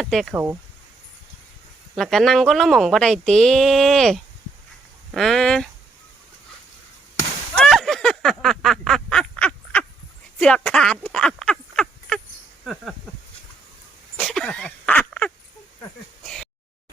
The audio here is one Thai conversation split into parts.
แล้วแต่เขาแล้วก็นั่งก็ละหม่องบ่ได้เตอ่าเสือกขาด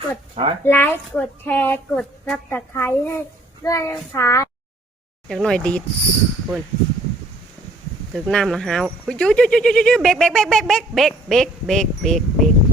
กดฮะไลค์กดแชร์กดซับสไครต์ให้ด้วยนะคะอยากหน่อยดีดคุณถึกน้ำละหาวยุยยุยยุยยุยยุยเบรกเบรกเบรกเบรกเบรกเบรกเบรกเบรกเบรก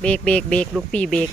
เบรกเบรกเบรกลูกปีเบรก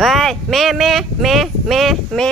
เฮ้ยแม่แม่แม่แม่แม่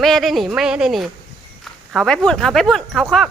แม่ได้หนิแม่ได้หนิเขาไปพุ่นเขาไปพุ่นเขาคอก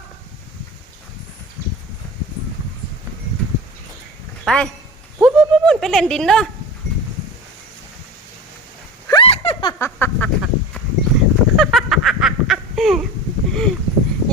ไปพุ่นพุ่นพุ่นไปเล่นดินเด้อ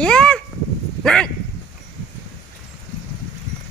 เย้นั่น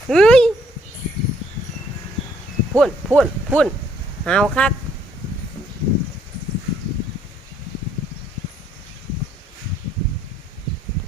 เฮ้ยพุ่น พุ่นพุ่นเอาคัก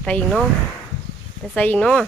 ใส่อีกเนาะไปใส่อีกเนาะ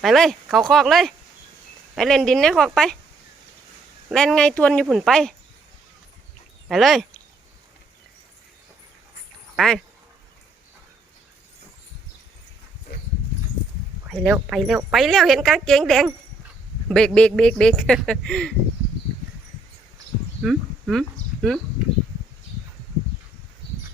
ไปเลย เขาคอกเลย ไปเล่นดินในคอกไปเล่นไงทวนอยู่ผุนไป ไปเลย ไป ไป เร็วไปเร็วไปเร็วเห็นกางเกงแดง เบรกเบรกเบรกเบรกหืมหืมหืม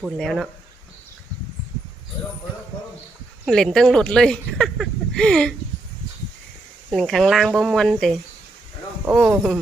ปุ่นแล้วเนาะเล่นตั้งหลุดเลยเล่นข้างล่างบ่มวนเตะโอ้อืม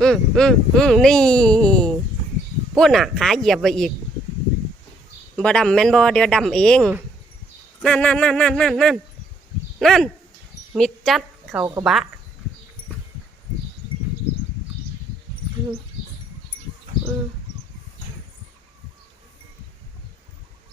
อืมอืมอืมนี่พูดน่ะ ขาเหยียบไปอีก บ่ดำแม่นบ่เดี๋ยวดำเอง นั่นนั่นนั่นนั่นนั่นนั่นนั่น มิดจัดเขากระบะ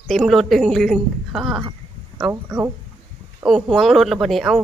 เต็มรถดึงลึงฮ่าเอาเอาเอาห่วงรถแล้วบ่นี่เอา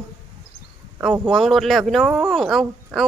เอาห่วงรถแล้วพี่น้อง เอาเอา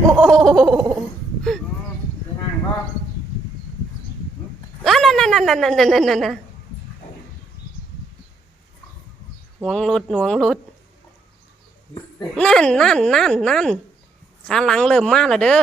โอ้ นั่นนั่นนั่นหวงหลุดหวงหลุด นั่นนั่นนั่นนั่นขาหลังเริ่มมาและเด้อ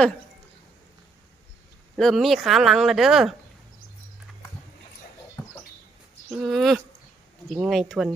เริ่มมีขาหลังละเด้อจริงไงทวน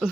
อื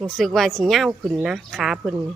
รู้สึกว่าสิเง่าขึ้นนะขาเพิ่นนี่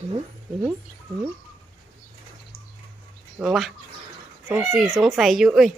อืมอืมอืมเอาวะสงสีสงสัยอยู่เอ้ย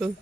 อืม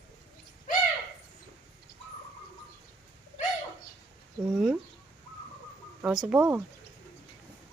อืมเอาสบ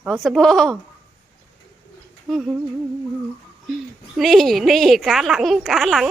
เอาสะโบ นี่นี่ขาหลังขาหลัง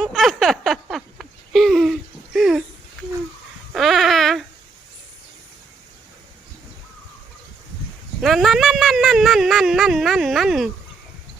นั่นนั่นนั่นนั่นนั่นนั่นนั่นนั่นนั่นนั่น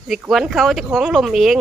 สิกวนเขาเจะของลมเอง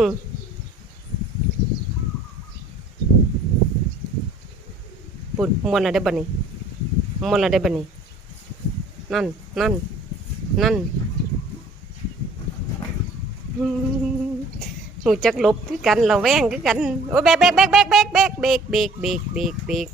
ปุ่นมวนอะไรบ้านี่มวนอะไรบ้านี่นั่นนั่นนั่น หูจักลบคือกันเราแวงคือกันโอ้เบกเบกเบกเบกเบกเบกเบกเบกเบกเบกเบก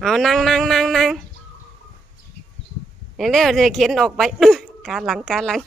เอานั่งนั่งนั่งนั่งเร็วจะเขียนออกไปการหลังการหลัง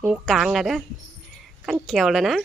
หูกลางอะเด้อขั้นเขียวแล้วนะ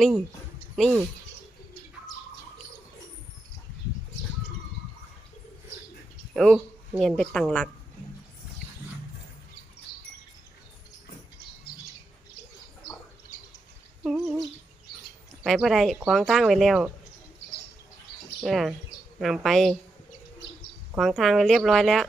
นี่ นี่ โอ้เรียนไปตั้งหลักอืมไปบ่ได้ขวางทางไว้แล้วเออห้ามไป ขวางทางไว้เรียบร้อยแล้ว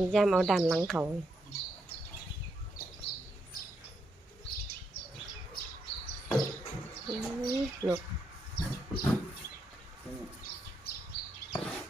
ยวย่ามเอาดันหลังเขาอื้อนก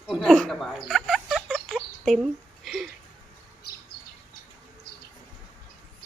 โอ้ยนั่งสบายเต็ม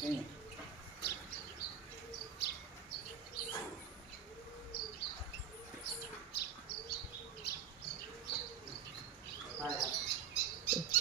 นี่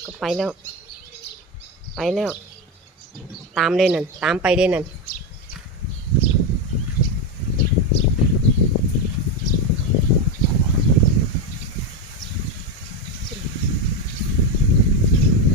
ก็ไปแล้ว ไปแล้ว ตามเลยนั่น ตามไปเลยนั่น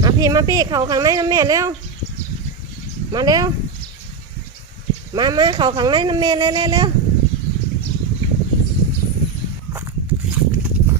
มาพี่มาพี่เขาข้างในน้ำแม่เร็ว มาเร็ว มามาเขาข้างในน้ำแม่เร็วเร็วเร็ว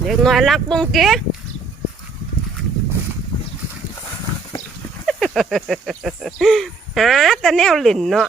เด็กน้อยรักบงเก๋ หาแต่แนวหลินเนาะ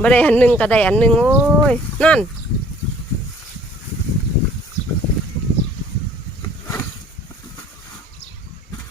บ่ได้อันหนึ่งก็ได้อันหนึ่งโอ้ย นั่น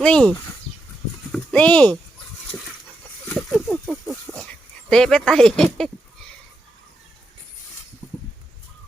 นี่ นี่ เตะไปไต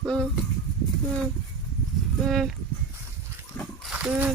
อืมอืมอืมอืม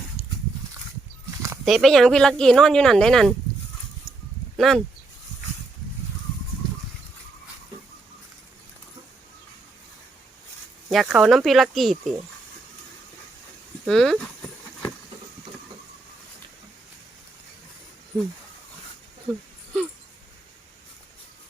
เตะไปอย่างพี่ลักกี้นอนอยู่นั่นได้นั่น นั่น อยากเขาน้ำพี่ลักกี้ติหืม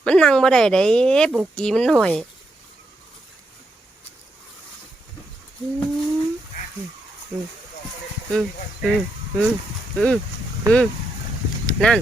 มันนั่งบ่ได้เด้บุงกีมันหน่อยอืมอืมอืมอืม อืมอืมอืมนั่น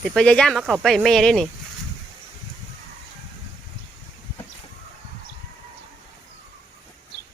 ติพยายามเอาเขาไปแม่ได้นี่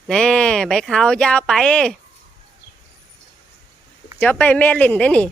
แน่ใบขาวยาวไปจะไปแม่ลินได้นี่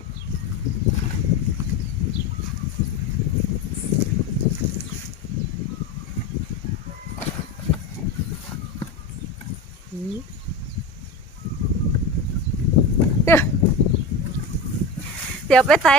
เดี๋ยวไปใส่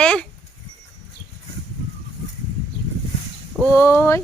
โอ้ย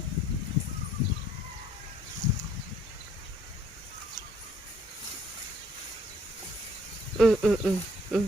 อืมอืมอืมอืม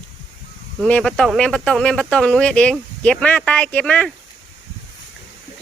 แม่ปะตองแม่ปะตองแม่ปะตองหนูเฮ็ดเอง เก็บมาตายเก็บมา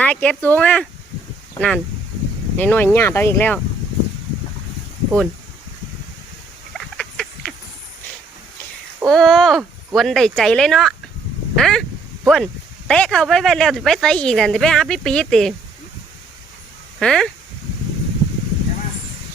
ตายเก็บสูงอะนั่นในน้อยๆหยาดเอาอีกแล้วพูนโอ้กวนได้ใจเลยเนาะ ฮะพุ่นเตะเข้าไปไปแล้วสิไปใส่อีกนั่นสิไปหาพี่ปีติฮะ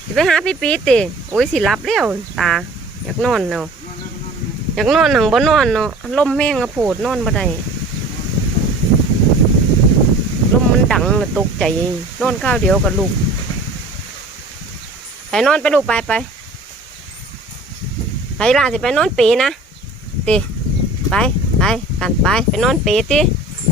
สิไปหาพี่ปีติโอ้ยสิหลับแล้วตา อยากนอนเนาะอยากนอนหนังบ่นอนเนาะลมแม่งอะโผดนอนบ่ได้ลมมันดังตกใจนอนข้าวเดียวกับลูกไปนอนไปลูกไปไปไปล่ะสิไปนอนเปนะติไป ไปกันไปไปนอนเปรติ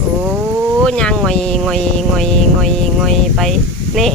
โอ้ยางงอยงอยงอยงอยงอยไปนี่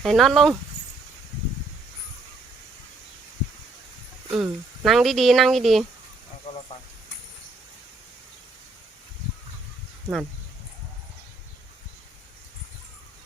ให้นอนลง อืมนั่งดีๆนั่งดีๆนั่น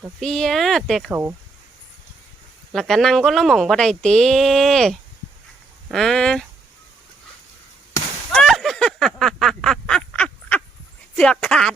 กาเฟียแต่เขาแล้วก็นั่งก็ละหม่องบ่ได้เต อ่าเสือกขาด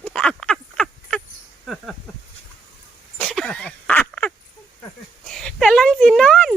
กำลังสินอน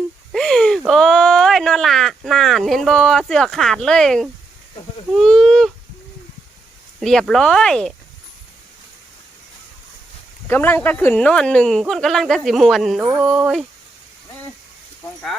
โอ้ย นอนละนานเห็นบ่เสือกขาดเลยเรียบร้อยกำลังจะขึ้นนอนหนึ่งคนกำลังจะสิมวน โอ้ยนี่ฟองขา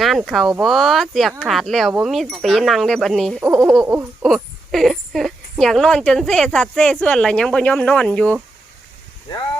งานเข่าบ่เสียขาดแล้วบ่มีปีนังได้บัดนี้ โอ้โอ้โอ้โอ้อยากนอนจนเซ่สัดเซ่ส่วนละยังบ่ยอมนอนอยู่ เดี๋ยว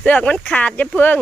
เสือกมันขาดจะเพิ่ง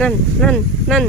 นั่นนั่นนั่น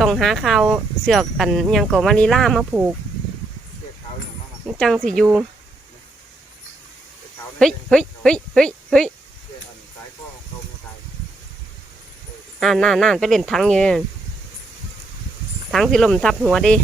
ต้องหาข่าวเสือกอันยังก็มารีล่ามาผูก จังสิอยู่เสื้อขาวเฮ้ยเฮ้ยเฮ้ยเฮ้ยเฮ้ย เสื้ออันสายข้อเขาไม่ตาย อ่านน่านน่านไปเล่นทังยู่นั่นทังสิลมทับหัวดิ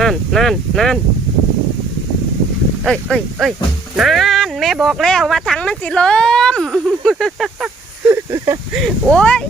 นั่นนั่นนั่นเอ้ยเอ้ยเอ้ยนั่นแม่บอกแล้วว่าถังมันสิลมโอ้ย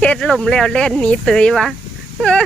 เฮ็ดลมแล้วเล่นหนีเตยวะเอ้อ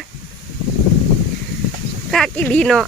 คากิลีเนาะ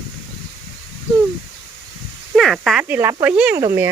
หน้าตาสิรับพอแห้งดอกแม่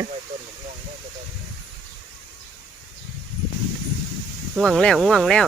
ง่วงแล้วง่วงแล้ว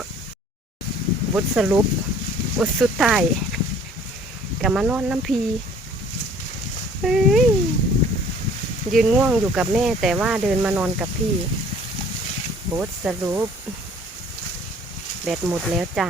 บทสรุป บทสุดท้ายกลับมานอนน้ำพีเฮ้ยยืนง่วงอยู่กับแม่ แต่ว่าเดินมานอนกับพี่ บทสรุป แบตหมดแล้วจ้ะ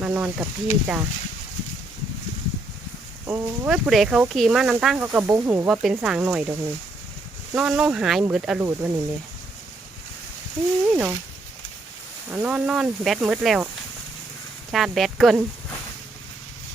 มานอนกับพี่จ้ะโอ้ยผู้ใดเขาขี่มาน้ำตั้งเขากระบงหูว่าเป็นสางหน่อยดอกนี้นอนน้องหายมืดอรูดวันนี้เลยเฮ้ยเนาะเอ นอนนอนแบตมืดแล้ว ชาติแบตก่อน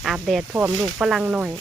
อาบแดดพร้อมลูกฝรั่งหน่อย